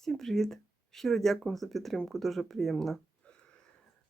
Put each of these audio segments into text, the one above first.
Всім привіт! Щиро дякую за підтримку, дуже приємно.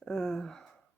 Е,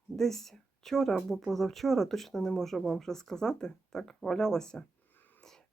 десь вчора або позавчора, точно не можу вам вже сказати, так валялася.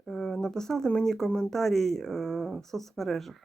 Е, написали мені коментарій е, в соцмережах.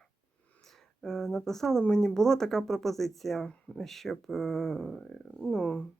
Написали мені, була така пропозиція, щоб, ну,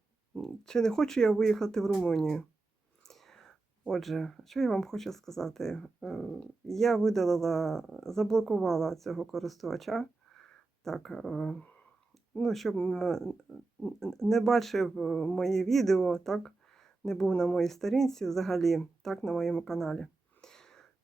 чи не хочу я виїхати в Румунію. Отже, що я вам хочу сказати? Е, Я видалила, заблокувала цього користувача, так, е, ну, щоб не бачив е, мої відео, так, не був на моїй сторінці взагалі, так, на моєму каналі.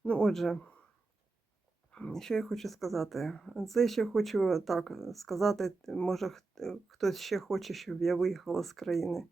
Ну, отже, що я хочу сказати? Це ще хочу так сказати, може хтось ще хоче, щоб я виїхала з країни.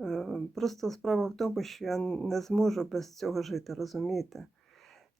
Е, Просто справа в тому, що я не зможу без цього жити, розумієте?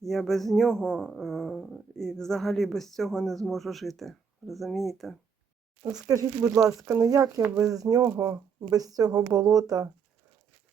Я без нього е, і взагалі без цього не зможу жити, розумієте? Ну, Скажіть, будь ласка, ну як я без нього, без цього болота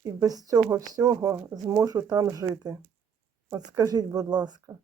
і без цього всього зможу там жити? От скажіть, будь ласка.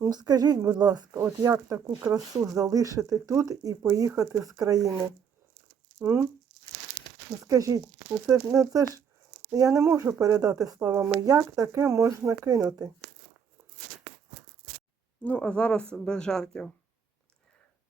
Ну скажіть, будь ласка, от як таку красу залишити тут і поїхати з країни? М? Скажіть, ну це, ну це ж я не можу передати словами, як таке можна кинути. Ну, а зараз без жартів.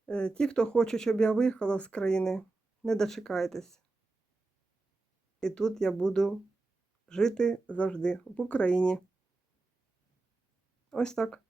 Е, Ті, хто хоче, щоб я виїхала з країни, не дочекайтесь. І тут я буду жити завжди в Україні. Ось так.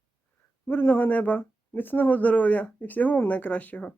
Мирного неба, міцного здоров'я і всього вам найкращого.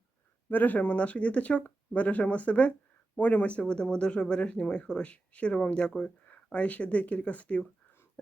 Бережемо наших діточок, бережемо себе, молимося, будемо дуже обережні, мої хороші. Щиро вам дякую. А ще декілька слів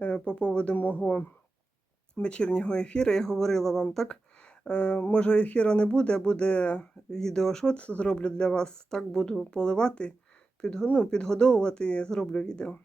е, по поводу мого вечірнього ефіру. Я говорила вам так. Е, Може, ефіру не буде, а буде відеошот, зроблю для вас. Так буду поливати, підго- ну, підгодовувати зроблю відео.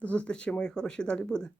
До зустрічі, мої хороші, далі буде.